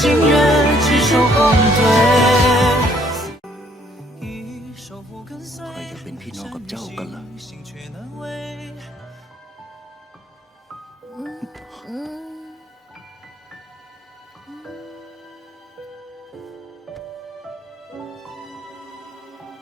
心愿，只手后退。一手不跟随， ใครจะเป็นพี่น้องกับเจ้ากันล่ะ 心却难为。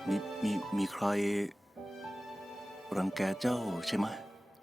มีมีมีใคร รังแกเจ้าใช่ไหม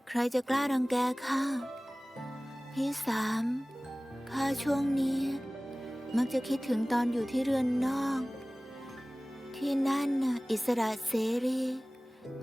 ใครจะกล้ารังแกข้า พี่สาม ข้าช่วงนี้ มักจะคิดถึงตอนอยู่ที่เรือนนอก ที่นั่นน่ะอิสระเสรี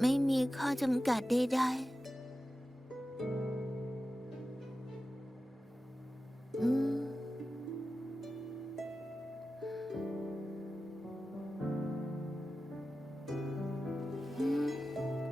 ไม่มีข้อจำกัดใดๆอืม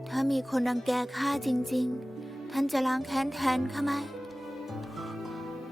ถ้ามีคนรังแกข้าจริง ๆ ท่านจะล้างแค้นแทนข้าไหม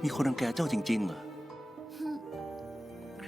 มีคนรังแกเจ้าจริงๆเหรอ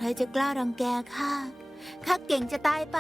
ใครจะกล้ารังแกข้า ข้าเก่งจะตายไป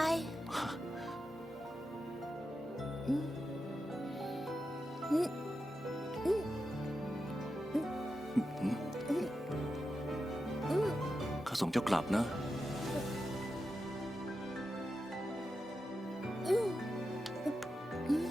อืมอืมอืมอืมข้าส่งเจ้ากลับนะอืมอืม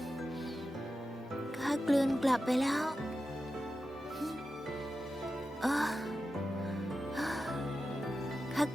ข้ากลืนกลับไปแล้ว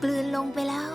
กลืนลงไปแล้ว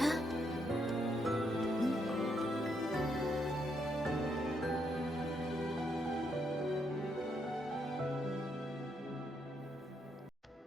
ฮะอืม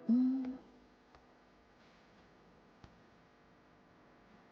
อืม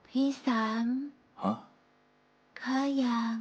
พี่สาม ฮะ ข้าอยาก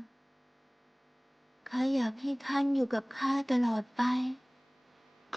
ข้าอยากให้ท่านอยู่กับข้าตลอดไป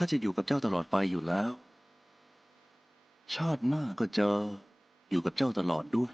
ข้าจะอยู่กับเจ้าตลอดไปอยู่แล้ว ชาติหน้าก็จะอยู่กับเจ้าตลอดด้วย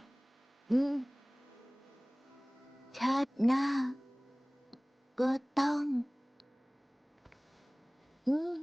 อืม ชาติหน้า ก็ต้อง อืม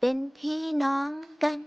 เป็นพี่น้องกัน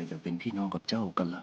อยจะเป็นพี่น้องกับเจ้ากันล่ะ